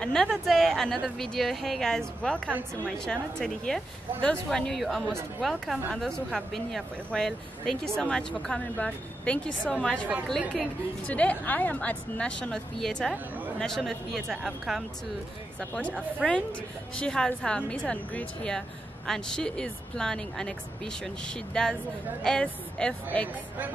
Another day, another video. Hey guys, welcome to my channel. Teddy here. Those who are new, you're almost welcome, and those who have been here for a while, thank you so much for coming back. Thank you so much for clicking. Today, I am at National Theatre. National Theatre. I've come to support a friend. She has her meet and greet here and she is planning an exhibition. She does SFX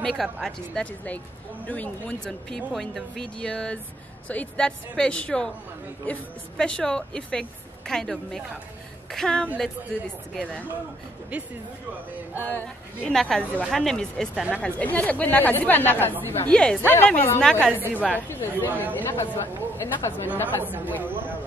makeup artist. That is like doing wounds on people in the videos. So it's that special, if special effects kind of makeup. Come, let's do this together. This is uh, Nakaziba. Her name is Esther Nakaziba. Nakaziba, Nakaziba. Yes, her name is Nakaziba.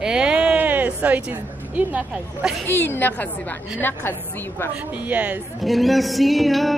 Eh, so it is Enakaziba. Enakaziba. Nakaziba. Yes. And I see her,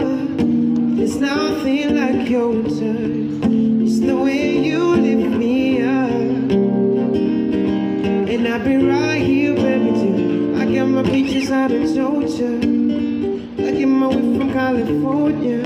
there's nothing like your touch. It's the way you lift I've been right here, baby, too. I get my peaches out of Georgia. I get my weed from California.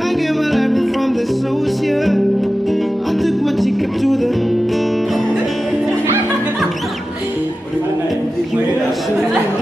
I get my life from the social. I took my ticket to the But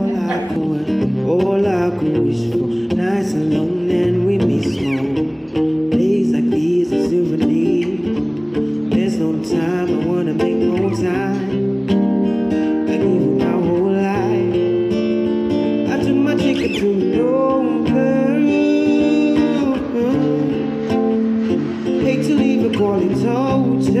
quality torture.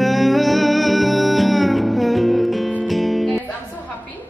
Guys, I'm so happy.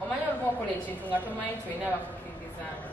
Omanya olimo okola ekintu nga tomanyi tulina abakukkiririzanga.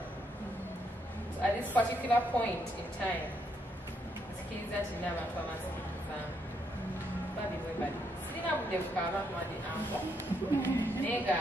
So at this particular point in time, nzikiriza nti nina abantu abansikirizanga. Babi bali. Sirina budde bukaaba kumadi ambo. Naye nga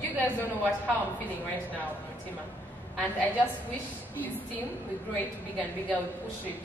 you, guys don't know what how I'm feeling right now, Mutima. And I just wish this team will grow it bigger and bigger, we push it.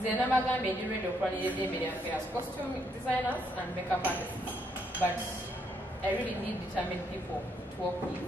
Nze nabagambye ndi ready okulanira eddembe lyaffe as costume designers and makeup artists but i really need determined people to work with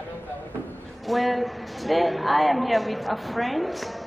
along the way Well, today I am here with a friend,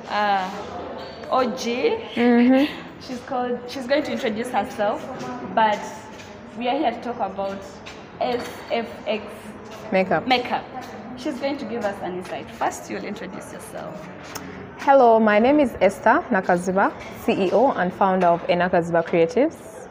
uh, OG. She's called. She's going to introduce herself, but we are here to talk about SFX Makeup. makeup. She's going to give us an insight. First, you'll introduce yourself. Hello, my name is Esther Nakaziba, CEO and founder of Enakaziba Creatives.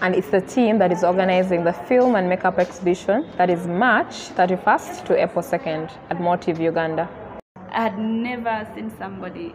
And it's the team that is organizing the film and makeup exhibition that is March 31st to April 2nd at Motive, Uganda. I had never seen somebody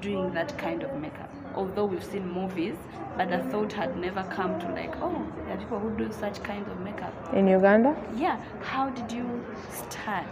doing that kind of makeup. Although we've seen movies, but the thought had never come to like, oh, there are people who do such kinds of makeup. In Uganda. Yeah, how did you start?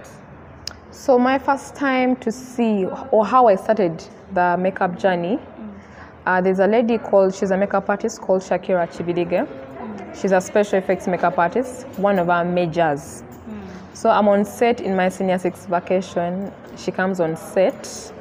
So, my first time to see or how I started the makeup journey, mm. uh, there's a lady called, she's a makeup artist called Shakira Chibidige. Mm. She's a special effects makeup artist, one of our majors. Mm. So I'm on set in my senior six vacation. She comes on set.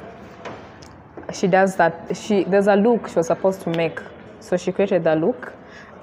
She does that. She there's a look she was supposed to make, so she created the look,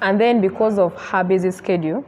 and then because of her busy schedule,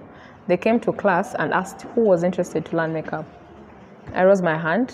they came to class and asked who was interested to learn makeup. I raised my hand,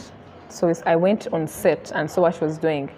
so I went on set and saw what she was doing.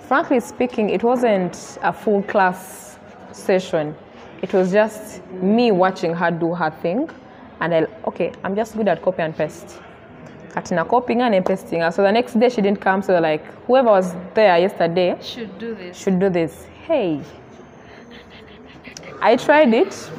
Frankly speaking, it wasn't a full class session. It was just me watching her do her thing, and I okay, I'm just good at copy and paste. Katina copying and pasting. So the next day she didn't come, so like whoever was there yesterday Should do this. should do this. Hey, I tried it,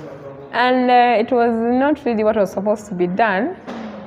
and uh, it was not really what was supposed to be done.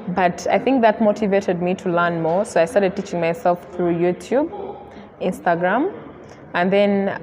But I think that motivated me to learn more. So I started teaching myself through YouTube, Instagram, and then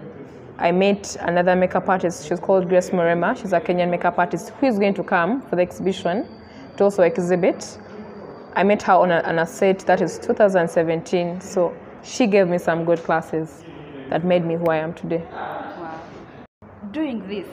I met another makeup artist. She's called Grace Morema. She's a Kenyan makeup artist who is going to come for the exhibition to also exhibit. I met her on a, on a set that is 2017. So she gave me some good classes that made me who I am today. Wow. Doing this,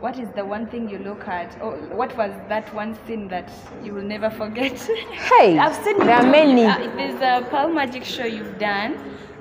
what is the one thing you look at? Or what was that one scene that you will never forget? Hey, I've seen there are do- many. Uh, there's a Pearl Magic show you've done,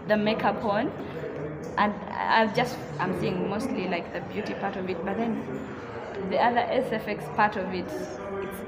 the makeup on, and I've just I'm seeing mostly like the beauty part of it, but then the other SFX part of it,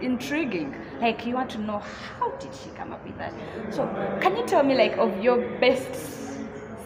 intriguing. Like you want to know how did she come up with that? So can you tell me like of your best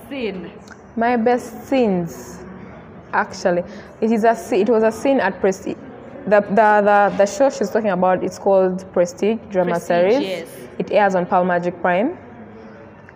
scene? My best scenes, actually, it is a it was a scene at Prestige. The, the, the, the show she's talking about it's called Prestige drama Prestige, series. yes. It airs on Pearl Magic Prime.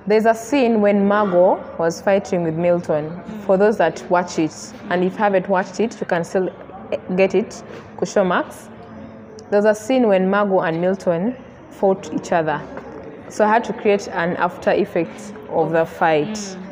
There's a scene when Margot was fighting with Milton. For those that watch it, and if you haven't watched it, you can still eh, get it. ku Showmax. There's a scene when Margot and Milton fought each other. So I had to create an after effect of the fight. Mm.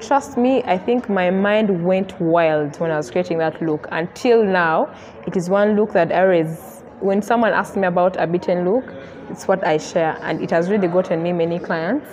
Trust me, I think my mind went wild when I was creating that look. Until now, it is one look that I always, when someone asks me about a beaten look, it's what I share, and it has really gotten me many clients.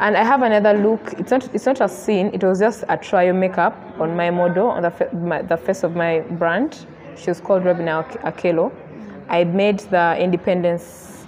And I have another look. It's not. It's not a scene. It was just a trial makeup on my model on the my, the face of my brand. She was called Robina Ak- Akelo. I made the independence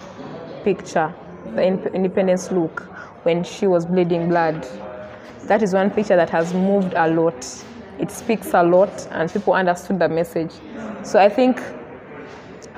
picture, the in- independence look when she was bleeding blood. That is one picture that has moved a lot. It speaks a lot, and people understood the message. So I think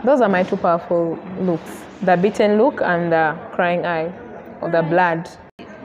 those are my two powerful looks: the beaten look and the crying eye, or the blood.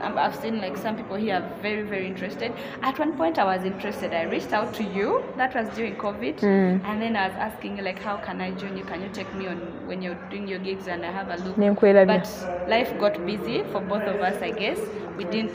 Um, I've seen like some people here are very, very interested. At one point, I was interested. I reached out to you. That was during COVID, and then I was asking you like, how can I join you? Can you take me on when you're doing your gigs and I have a look? But life got busy for both of us. I guess we didn't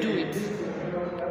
do it.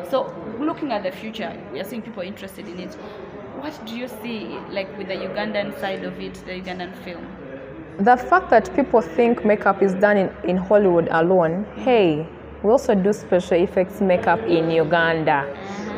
So looking at the future, we are seeing people interested in it. What do you see like with the Ugandan side of it, the Ugandan film? The fact that people think makeup is done in, in Hollywood alone, hey, we also do special effects makeup in Uganda.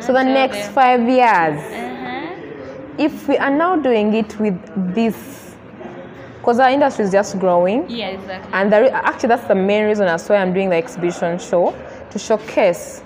So the next five years, Uh-huh. if we are now doing it with this, because our industry is just growing, Yeah, exactly. and re- actually that's the main reason as why I'm doing the exhibition show to showcase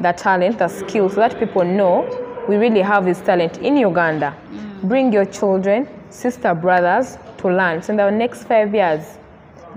the talent, the skills, so that people know we really have this talent in Uganda. Bring your children, sister, brothers to learn. So in the next five years,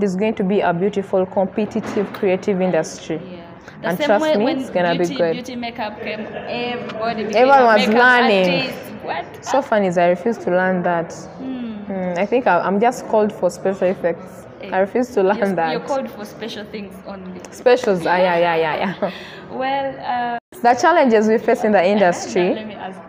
is going to be a beautiful, competitive, creative industry. Yeah. The And same trust way me, when it's gonna be beauty, good. Beauty makeup came, everybody Everyone was learning. What? So funny is I refuse to learn that. Hmm. Hmm, I think I, I'm just called for special effects. I refuse to learn You're, that. you're called for special things only. Specials, ah, yeah, yeah, yeah, yeah. Well, uh, The challenges we face in the industry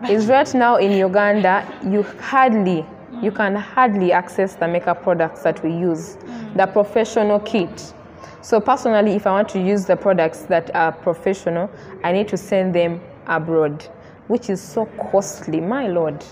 is right now in Uganda, you hardly, you can hardly access the makeup products that we use, mm. the professional kit. So personally, if I want to use the products that are professional, I need to send them abroad, which is so costly, my lord,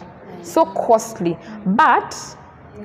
so costly. But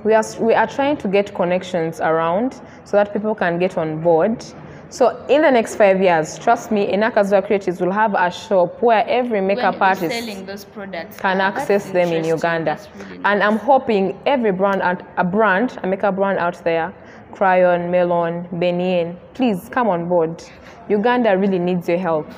we are we are trying to get connections around so that people can get on board. So in the next five years, trust me, Enakaziba Creatives will have a shop where every makeup artist selling those products, can Ah, access them in. Uganda. Really And I'm hoping every brand, out- a brand, a makeup brand out there, Kryolan, Mehron, Benien, please come on board. Uganda really needs your help.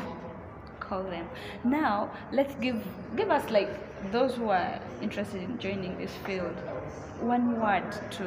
call them. Now, let's give give us like those who are interested in joining this field, one word to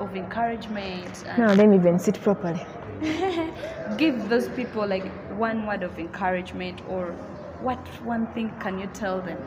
of encouragement and Now let me even sit properly. give those people like one word of encouragement or what one thing can you tell them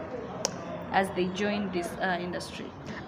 as they join this uh, industry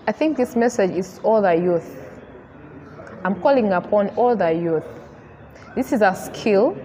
I think this message is all the youth. I'm calling upon all the youth. This is a skill,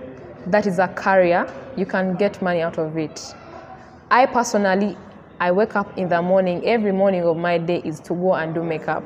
that is a career. You can get money out of it. I personally, I wake up in the morning. Every morning of my day is to go and do makeup.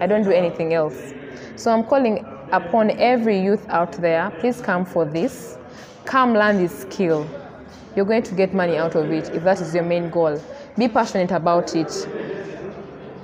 I don't do anything else. So I'm calling upon every youth out there. Please come for this. Come learn this skill. You're going to get money out of it if that is your main goal. Be passionate about it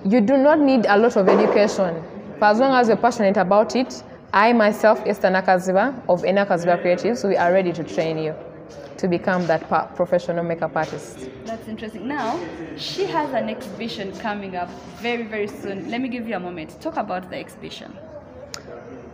you do not need a lot of education. For as long as you're passionate about it, I myself, Esther Nakaziba of Enakaziba Creatives, we are ready to train you to become that professional makeup artist. that's interesting now she has an exhibition coming up very very soon let me give you a moment talk about the exhibition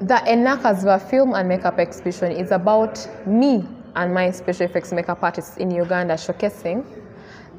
The Enakaziba Film and Makeup Exhibition is about me and my special effects makeup artists in Uganda showcasing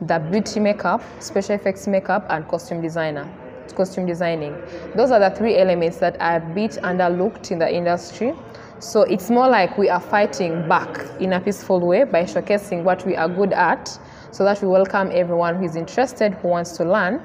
the beauty makeup, special effects makeup, and costume designer, costume designing. Those are the three elements that are a bit underlooked in the industry. So it's more like we are fighting back in a peaceful way by showcasing what we are good at, so that we welcome everyone who is interested, who wants to learn,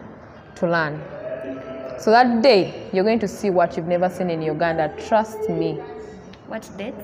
to learn. So that day, you're going to see what you've never seen in Uganda. Trust me. what dates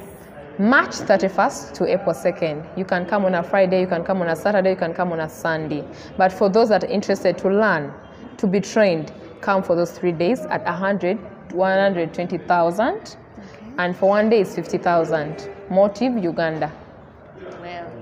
March 31st to April 2nd. You can come on a Friday, you can come on a Saturday, you can come on a Sunday. But for those that are interested to learn, to be trained, come for those three days at 100, 120,000. And for one day, it's 50,000. Motive Uganda. Well,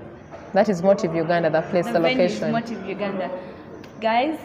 That is Motive Uganda, the place, the, the location. Motive Uganda. Guys,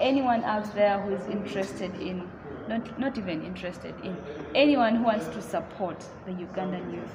anyone out there who is interested in, not, not even interested in, anyone who wants to support the Ugandan youth,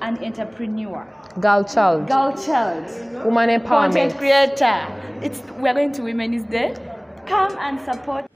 an entrepreneur, Girl child. girl child, Woman content empowerment. creator. It's we're going to Women is Dead. Come and support.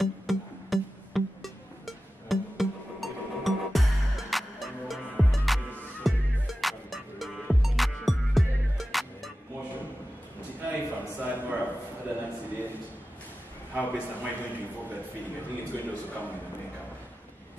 How best am I going to evoke that feeling? I think it's going to also come with the makeup.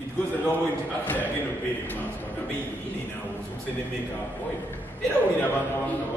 It goes a long way to after I get a paid but I mean, you know, some say the makeup, boy. They don't need about now, I'm not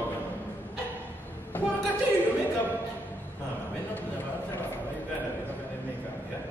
Well, I can tell you the makeup. Mama, we're not about. I'm to makeup, yeah?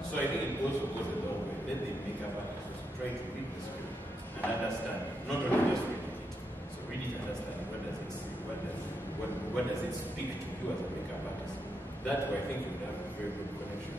So I think it also goes a long way. Let the makeup artist try to read the script and understand, not only just reading it. So read it, understand what does it say, what does what, what does it speak to you as a makeup artist. That way, I think you'd have a very good connection,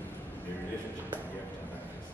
the relationship with the actor actress.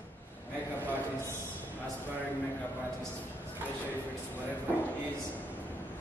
makeup artists, aspiring makeup artists, special effects, whatever it is,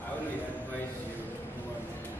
I only advise you to do one thing.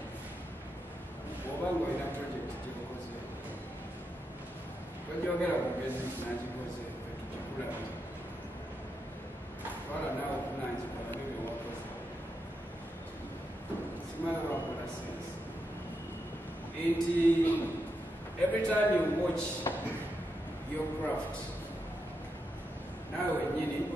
Oba ng'olina project gy'okoze, tojjogera ku basics n'agikoze,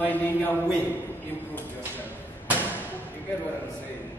oba nofinding a way improve yourself. You get what I'm saying?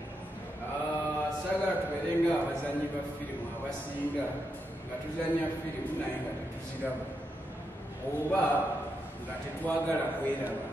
Ah, saagala tubeere nga abazanyi ba firimu abasinga nga tuzanya firimu naye nga tetuziraba. Oba nga tetwagala kweraba.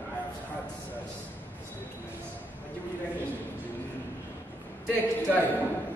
Take time.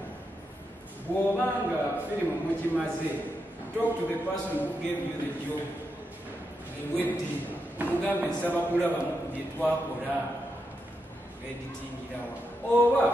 Bw'oba nga firimu mugimaze talk to the person who gave you the job. Ewedde omugambe nsaba kulabamu ku bye twakola editingirawa oba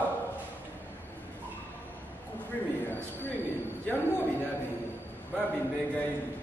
ku premier screening jangu obirabe babi mbegayirire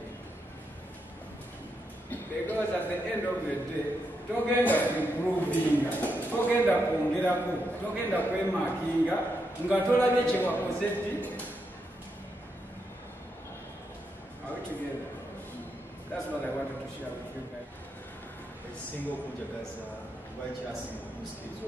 because at the end of the day togenda improvinga togenda kwongerako togenda kwemakinga nga tolabye kyewakoze ddi Are we together? That's what I wanted to share with you guys. Ekisinga okunjagaza lwakyasinga okusikiriza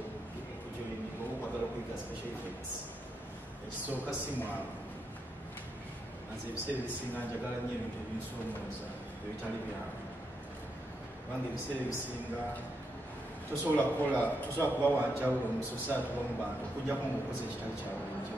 okujoyininga oba okwagala okuyiga special effects. Ekisooka si mwangu nze ebiseera ebisinga njagala nnyo ebintu ebinsoomooza ebitali byangu kubanga ebiseera ebisinga tosobola kukola tosobola kuba wanjawulo mu society oba mu bantu okujjako ngaokoze ekitali kya bulijjo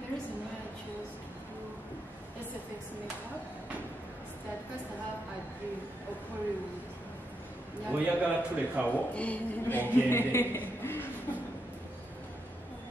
The reason why I chose to do SFX makeup. Is that first I have a dream of Hollywood. Oyagala tulekawo ogende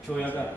kyoyagala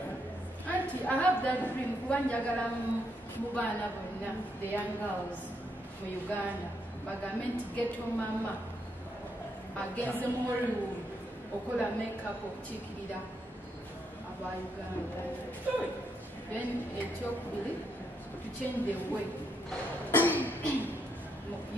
Auntie, I have that dream kuba njagala mu- baana bonna the young girls mu Uganda bagambe nti geto mama agenze mu Hollywood okola makeup okukiikirira aba Uganda. Then ekyokubiri to change the way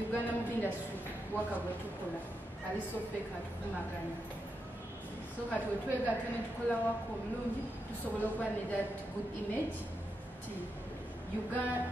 Uganda mu industry waka bwe tukola ali so fake atufumaganya so kati wetwegatta ne tukola waka omulungi tusobola okuba ne that good image ti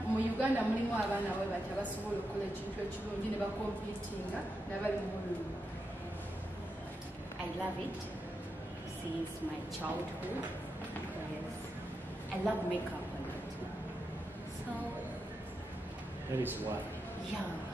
mu uganda mulimu abaana bwe bati abasobola okukola ekintu ekirungi ne bakompitinga nabali mu Hollywood. I love it since my childhood because I love makeup a lot. So, that is why yeah.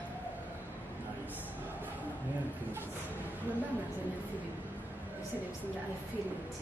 Yeah, please. Remember Tanzania feeling. You said ebisinga I feel it.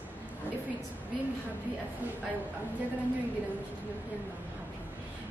If it's being happy, I feel I I'm nnyo oyingira mu kintu n'okulya nga I'm happy.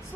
So.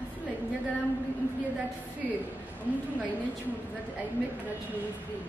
I feel like njagala mbuli- mpulye that feel. Omuntu ng'alina ekiwundu that I make that real thing.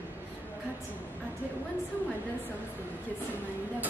Kati ate when someone does something kyesimanyi ndaba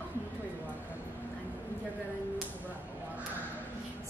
oh omuntu oyo waka and njagala nnyo kuba waka.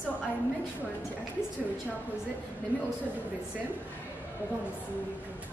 So I make sure that at least to cyakoze let me also do the same.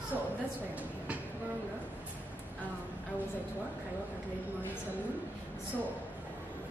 So that's why I'm here. Um, I was at work, I work at Lady Marine Saloon. So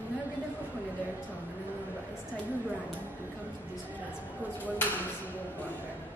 nagendeko for the director nangamba Esther you run and come to this place because we're really musinga okwagala.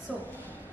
So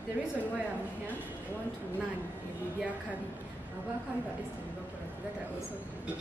the reason why I'm here, I want to learn ebyo ebyakabi. Abakabi ba Esther ne bakola that I also do.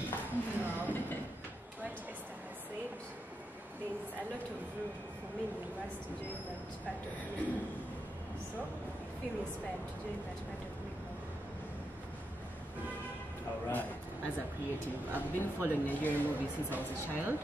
what Esther has said, there's a lot of room for many of us to join that part of makeup. So I feel inspired to join that part of makeup. All right. as a creative. I've been following Nigerian movies since I was a child,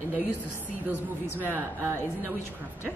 and I used to see those movies where uh, is in a witchcraft. Eh?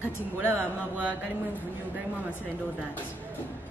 kati ng'olaba amabwa galimu envunyu galimu amasira and all that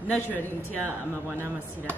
naturally ntya amabwa n'amasira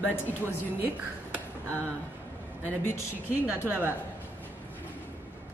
but it was unique uh, and a bit tricky nga tolaba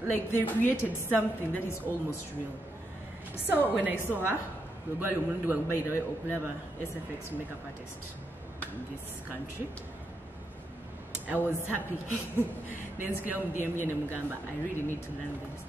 like they created something that is almost real. So when i saw her by the way okulaba sfx makeup artist in this country. I was happy. Nemugamba i really need to learn this.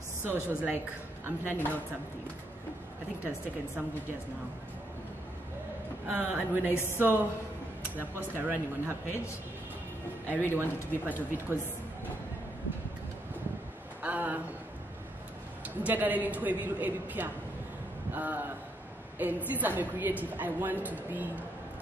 So she was like i'm planning out something. I think it has taken some good years now. Uh, and when i saw the poster running on her page i really wanted to be part of it because uh, njagala ebintu ebiru ebipya uh, and since i'm a creative i want to be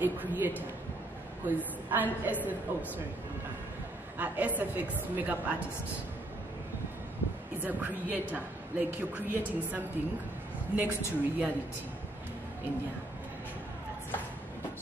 a creator. Because an SF, oh sorry a sfx makeup artist is a creator. Like you're creating something next to reality. And yeah that's it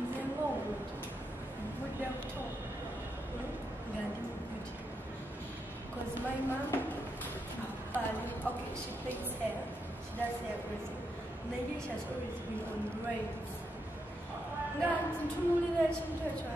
nze ng'omuntu nvudde buto nga ndi mu beauty because my mom uh, okay she plays hair she does hair everything naye she has always been on braids nga ntunulira ekintu ekyo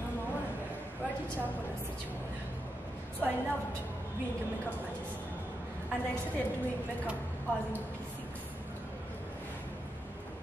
mama wange lwaki kyakola sikikola so i loved being a makeup artist and i started doing makeup I was in p6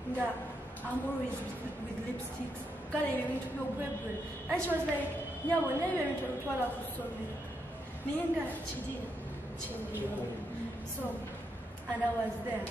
nga I'm always with, with lipsticks. Kale ebintu byobwebwe and she was like nyabo nebyo ebintu ebitwala ku ssomero naye nga kiri kindimu so and i was there.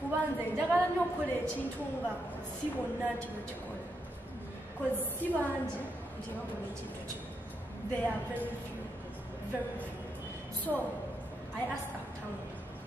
Kuba nze njagala nnyo okukola ekintu nga si bonna nti bakikola cause si bangi nti bakola they are very few very few. So i asked uptown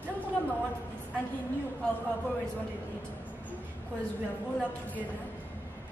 nemugamba want this and he knew I've always wanted it because we have grown up together.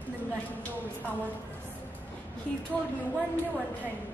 And he knows I want this. He told me one day, one time,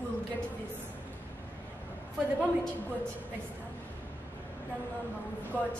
we'll get this. For the moment you got Esther, Nangamba, we've got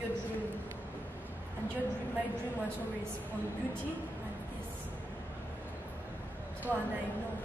your dream. And your dream, my dream was always on beauty and this. So and I know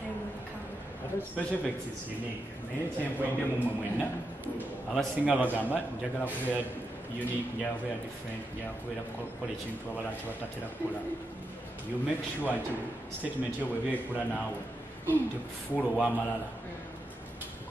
time will come. special effects is unique naye kyenkwende mumwe mwenna abasinga bagamba njagala kubeera unique njagala kubeera different njagala kubeera kukola ekintu abalala kyebatatera kukola you make sure nti statement yo bweba ekula naawe tekufuula ow'amalala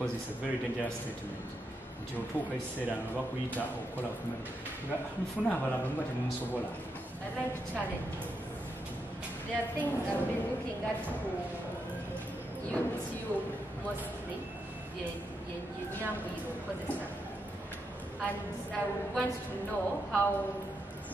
because it's a very dangerous statement. Nti otuuka ekiseera nga bakuyita okukola mufune abalala muba challenge. There are things I've been looking at for YouTube mostly, yenyambwiro kozesa. And I would want to know how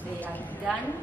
they are done,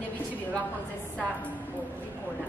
nebiki bye bakozesa okubikola.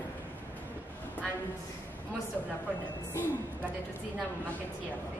And most of the products that nga tetuzirina mu market yaffe.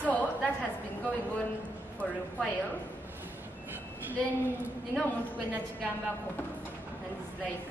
So that has been going on for a while. Then you nina omuntu gwe nakigambako and it's like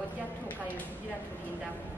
ojja tuukayo tugira tulindako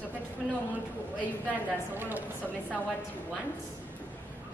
so katufune omuntu e eh, uganda asobola okusomesa what you want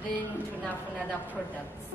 then tunafuna the products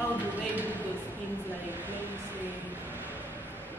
how do they do those things like let me say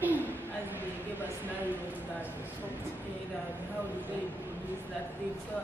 as they gave us scenarios that talked it and how do they produce that thing. So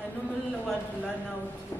I normally want to learn how to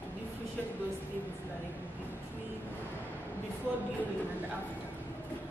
to differentiate those things like between before, during and after.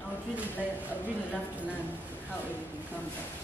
I would really like, I would really love to learn how everything comes out.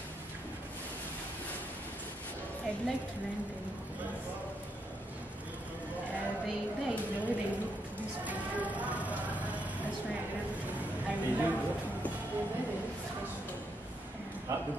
I'd like to learn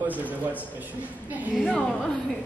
because of the word special. No.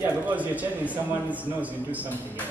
Yeah, because you're turning someone's nose into something else.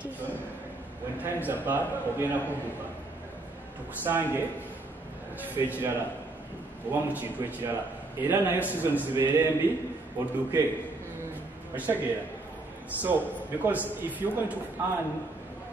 So, when times are bad, ogenda kudduka tukusange mu kifo ekirala oba mu kintu ekirala era nayo season zibeere embi odduke okitegeera so because if you're going to earn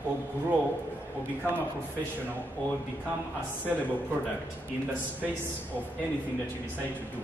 or grow or become a professional or become a sellable product in the space of anything that you decide to do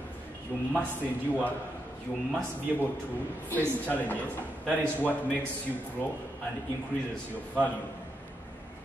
you must endure you must be able to face challenges that is what makes you grow and increases your value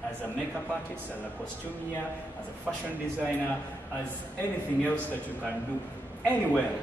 as a makeup artist, as a costumier, as a fashion designer, as anything else that you can do anywhere.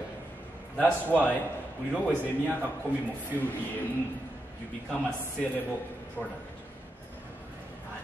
That's why we always emyaka kumi mu field yemu mm, you become a sellable product.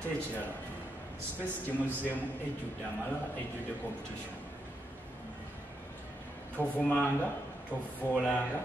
Ate ekirala space gyemuzeemu ejjudde amalala ejjudde competition. Tovumanga, tovoolanga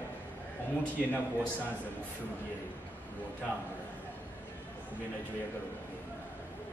omuntu yenna gw'osanze mu field eyo ng'otambula okugenda gy'oyagala okugenda.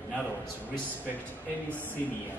In other words, respect any senior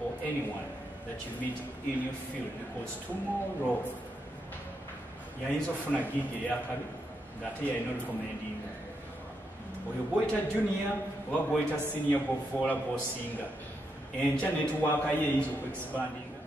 or anyone that you meet in your field because tomorrow yayinza okufuna gig eyakabi ng'ate yalina recommending oyo gw'oyita junior oba gw'oyita senior gw'ovoola gw'osinga. Enkya netuwaakayo eyinza okuexpandinga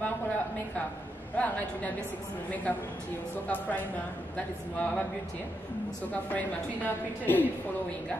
bankola makeup olaba nga tulina basics mu makeup nti osooka primer that is aba beauty osooka primer tulina criteria ne followinga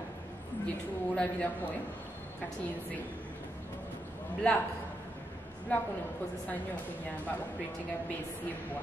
gye tulabirako eh? kati nze. Black black ono nkozesa nnyo okunyamba okuretinga base yebbwa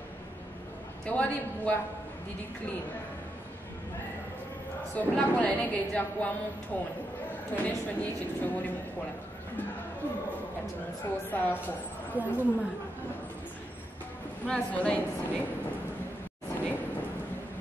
tewali bbwa liri clean so black ono alina engeri gyakuwamu tone tonation y'ekintu kyoba oli mukukola kati nsoosaako mulazi online zire. Zire.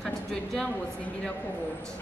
Kati gyojja ng'ozimbirako bwoti.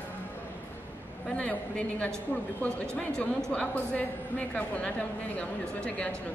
Banayo kuleninga kikulu because okimanyi nti omuntu akoze makeup onatamuleninga mulungi osobotegera nti no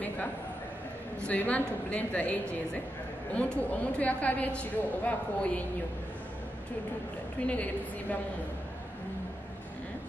makeup. So you learn to blend the ages. Omuntu omuntu yakabya ekiro oba akooye ennyo tulina engeri tuzimbamu. Muno Mm?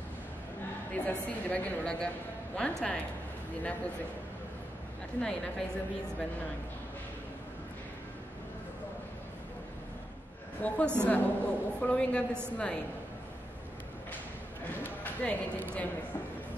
there's a scene gye bagenda olaga. One time ninakoze ate naye nakayiza buyizi bannange. Wakozesa ofollowinga this line. Gyayengeri ejjambe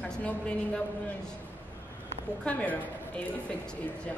kati nobuleninga bulungi ku kamera eyo effect ejja.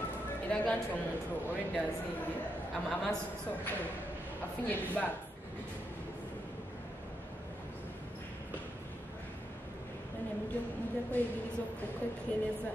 Eraga nti omuntu olwedde azimbye ama- amaaso afunye ebibaag ne mujja kweyigiriza okukekkereza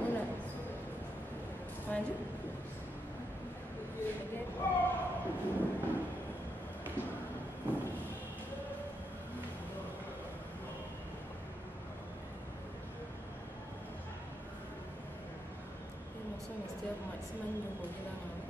muna wangi musomesitemanyi nyo kwogera nga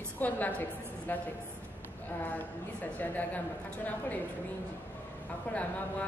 It's called latex. This is latex. Uh, Lisa kyadde agamba katonda akola ebintu bingi. Akola amabwa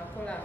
akola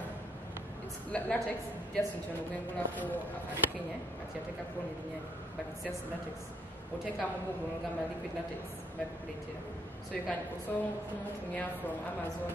latex just nti ono gwengulako ali kenya kati yateekako nerinnya lye, but it's just latex. Oteekamu google nogamba liquid latex babikuleetera so you can also kumutumya from amazon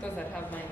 those that have money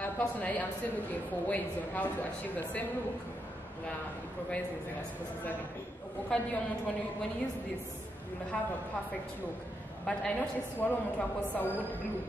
uh, personally i'm still looking for ways on how to achieve the same look nga improvises nga siposi zake okadi oh, omuntu when you, when you use this you'll have a perfect look. But i noticed waliwo omuntu akozesa wood glue.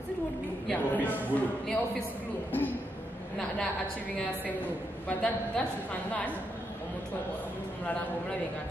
Is it wood glue? Yeah. Office glue. ne office glue. Na, na achieving a same look. But that, that you can learn omuntu omuntu mulala ngaomulabe nga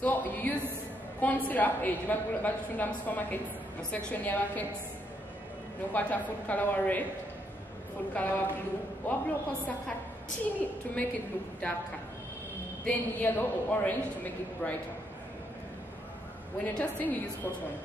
so you use corn syrup bagula- bagitunda mu supermarket mu section y'abakeks nokwata food color wa red food color wa blue. Owa blue okozesa katini to make it look darker. Then yellow or orange to make it brighter. When you're testing you use cotton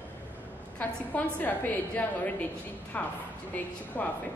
kati eyo ejjanga already ekiri tough kide kikwafe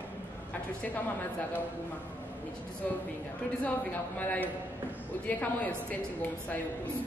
kati okiteekamu amazzi agakuuma nekidissolvinga todissolvinga kumalayo ogirekamu oyo state ng'omusaayi ogusu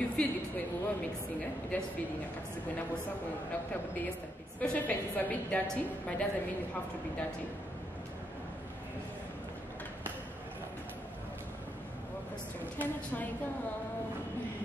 you feel it when we were mixing eh? you just feeling it. Kati gwe nakosa nakutabudde yesterday special effect is a bit dirty but doesn't mean you have to be dirty Question tena chaiga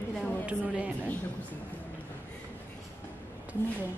Ila ngo tunule ena. Tunule.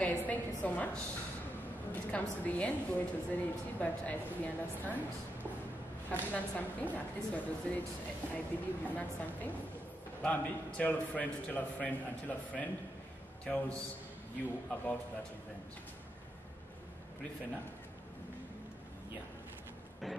Guys thank you so much. It comes to the end. Going to ZAT but I fully understand. Have you learned something? At least what was it. I believe you learned something. Bambi, tell a friend to tell a friend until a friend tells you about that event. Prifena? Yeah.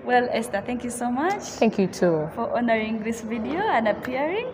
Well, Esther, thank you so much. Thank you too. For honoring this video and appearing.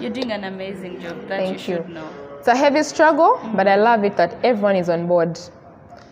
You're doing an amazing job that you Thank should you. know. It's a heavy struggle, but I love it that everyone is on board.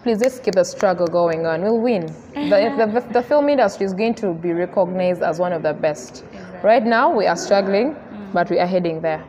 Please let's keep the struggle going on. We'll win. The, the, the film industry is going to be recognized as one of the best. Right now, we are struggling, mm. but we are heading there.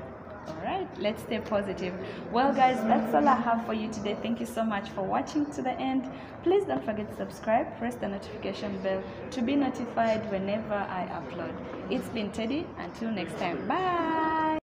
Let's stay positive. Well, guys, that's all I have for you today. Thank you so much for watching to the end. Please don't forget to subscribe, press the notification bell to be notified whenever I upload. It's been Teddy. Until next time, bye.